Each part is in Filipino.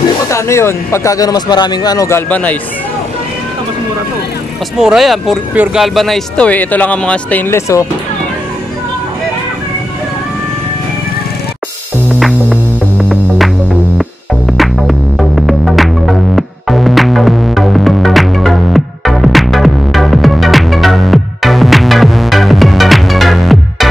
Magkano yun? Pagka mas maraming ano, galvanized. Ito, mas mura to. Mas mura yan. Pure, pure galvanized to eh. Ito lang ang mga stainless oh.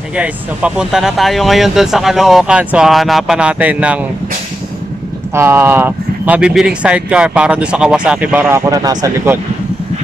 Hey guys, so papunta na tayo ngayon doon sa Caloocan. So hahanapan natin ng ah mabibiling sidecar para doon sa Kawasaki Barako na nasa likod.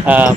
Ah,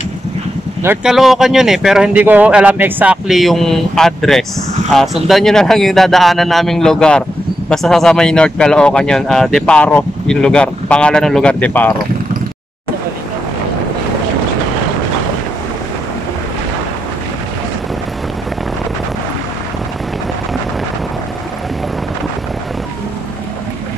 North Caloocan yun eh, pero hindi ko alam exactly yung address. Ah, sundan nyo na lang yung dadaanan naming lugar. Basta sasama yung North Caloocan yun. Ah, Deparo yung lugar. Pangalan ng lugar, Deparo.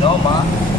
然后 ông!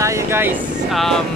Tayo guys. Um,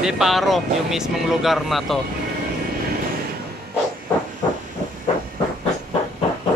Deparo, yung mismong lugar na to.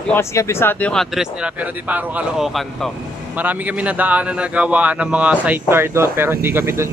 Ko kasi kabisado yung address nila pero Deparo Caloocan to. Marami kami nadaanan na gawaan ng mga sidecar doon pero hindi kami doon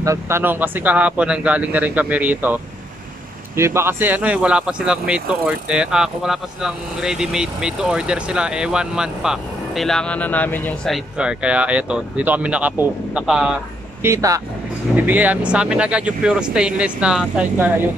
nagtanong kasi kahapon nang galing na rin kami rito. Yung iba kasi ano eh, wala pa silang made to order. Ah, kung wala pa silang ready made, made to order sila, eh one month pa. Kailangan na namin yung sidecar. Kaya eto, dito kami nakapo, nakakita. Bibigay kami sa amin agad yung pure stainless na sidecar. Ayun.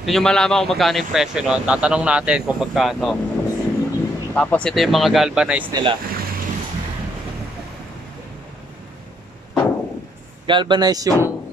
Hindi nyo malaman kung magkano yung presyo nun. Tatanong natin kung magkano. Tapos ito yung mga galvanized nila. Galvanized yung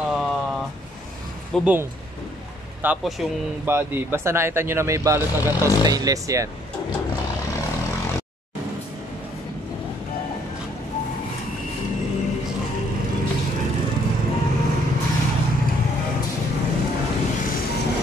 ah bubong. Tapos yung body, basta nakita nyo na may balot na ganito, stainless yan.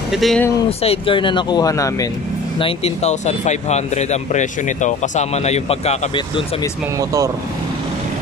Ito yung sidecar na nakuha namin. 19,500 ang presyo nito kasama na yung pagkakabit dun sa mismong motor.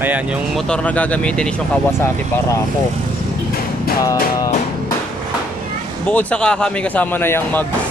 Ayan, yung motor na gagamitin is yung Kawasaki Barako. Ah, bukod sa kaha, may kasama na yung mags.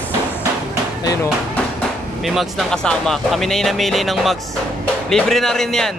Ayun o. May mags ng kasama. Kami na yung namili ng mags. Libre na rin yan.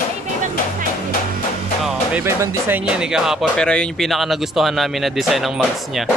Ibang. Oo, may May iba-ibang design yan eh kahapon, pero yun yung pinaka nagustuhan namin na design ng mugs niya.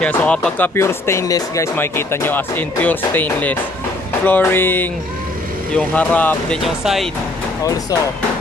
Kaya so kapag ka pure stainless guys, makikita nyo as in pure stainless. Flooring, yung harap, then yung side also.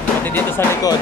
Pati dito sa likod.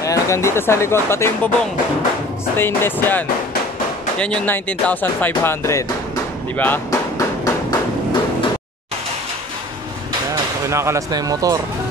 Ayan, hanggang dito sa likod, pati yung bubong. Stainless yan. Yan yung 19,500. Di ba? Yan, so kinakalas na yung motor.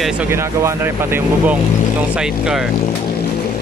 Guys, so ginagawa na rin pati yung bubong ng sidecar.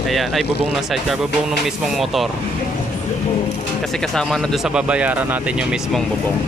Ayan, ay bubong ng sidecar, bubong ng mismong motor. Kasi kasama na doon sa babayaran natin yung mismong bubong.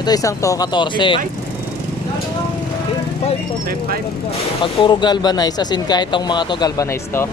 Ito isang to, 14. 10.5 Pag puro galvanized, as in kahit tong mga to galvanized to.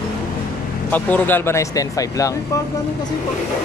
Pag puro galvanized, 10.5 lang. Pag kasi talaga.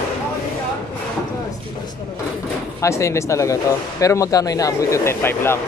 Ah, stainless talaga to. Pero magkano inaabot yung 10.5 lang?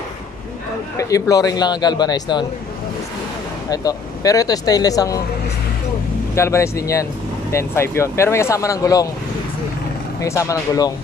Yung flooring lang ang galvanized nun. Ito. Pero ito stainless ang galvanized din yan. 10.5 yon. Pero may kasama ng gulong. May kasama ng gulong.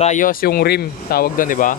Rayos yung rim, tawag doon, di ba?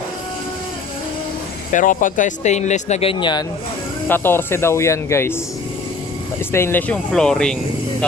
Pero kapag ka stainless na ganyan, 14 daw yan, guys. Stainless yung flooring, 14.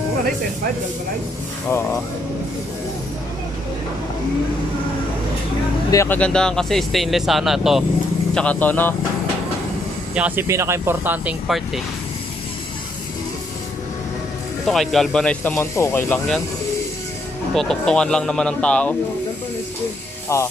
Kung ano 10.5 galvanized. Oo. Hindi, kagandahan kasi stainless sana to. Tsaka to, no? Yan kasi pinaka-importanting part eh. Ito kahit galvanized naman to, okay lang yan. Tutuktungan lang naman ng tao. Ah,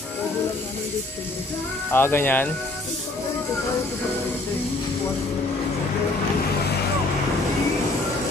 ah ganyan.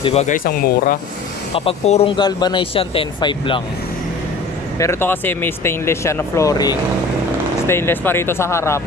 Diba guys, ang mura. Kapag purong galvanized yan, 10.5 lang. Pero ito kasi may stainless siya na flooring. Stainless pa rito sa harap.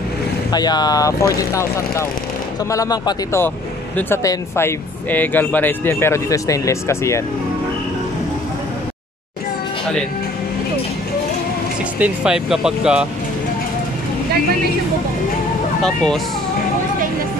Kaya 14,000 daw. So malamang pati to Dun sa 10.5, eh, galvanized din, pero dito stainless kasi yan. Alin? 16.5 kapag ka, Galvanize yung bubong. tapos,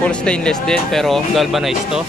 full stainless din, pero galvanized to.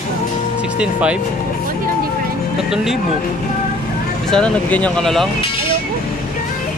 16.5, Konti lang different. 3,000. Di sana nagganyan ka na lang.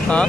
Ha?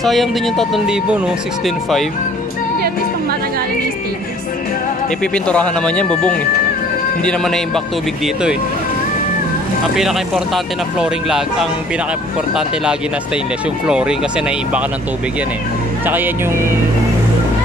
Sayang din yung 3,000, no? 16.5. Hindi, at least pang matagalan yung stainless. Ipipinturahan naman yan, bubong eh. Hindi naman na-imbak tubig dito eh. Ang pinaka-importante na flooring lag, ang pinaka-importante lagi na stainless, yung flooring kasi naiimbakan ng tubig yan eh. Tsaka yan yung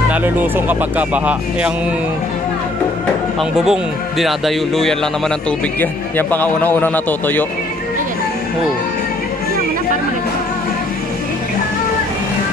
nalulusong kapag ka baha. Eh, ang bubong, dinadayuluyan lang naman ng tubig yan. Yan pa nga unang-unang natutuyo. Ayun. Oo.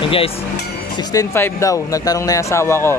Yun guys, 16.5 daw. Nagtanong na yung asawa ko.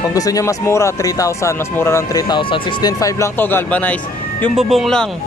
Kung gusto nyo mas mura, 3,000. Mas mura ng 3,000. 16.5 lang to, galvanized. Yung bubong lang.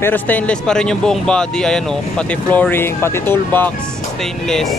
Pero stainless pa rin yung buong body. Ayan o. Pati flooring, pati toolbox, stainless.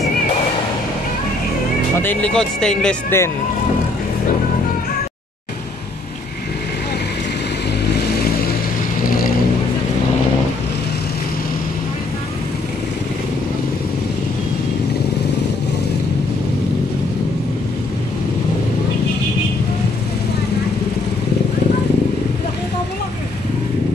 Pati yung likod, stainless din.